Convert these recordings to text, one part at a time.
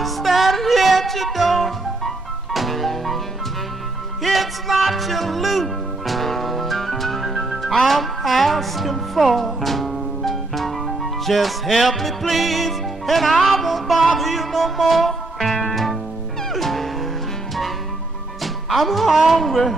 I'm standing at your door. It's not your loot I'm asking for. Just help me, please, and I won't bother you no more. I'm hungry.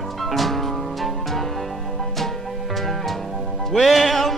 Well,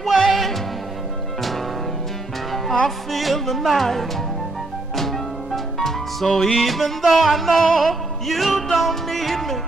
feel the way I feel tonight. So even though I know you don't need me,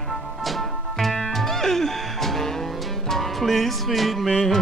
please feed me.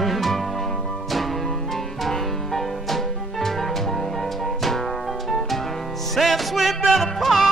Since we've been apart,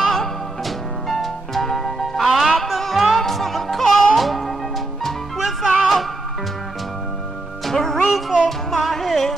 over my head.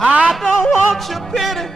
I don't want your pity,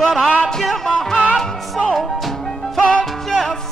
but I give my heart and soul for just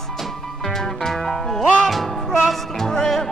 one crust of bread.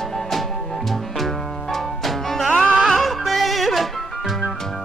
Now, baby,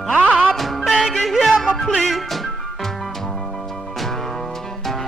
I beg you, hear my plea.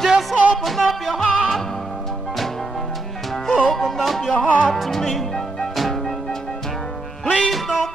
Just open up your heart, open up your heart to me.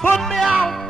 Put me out.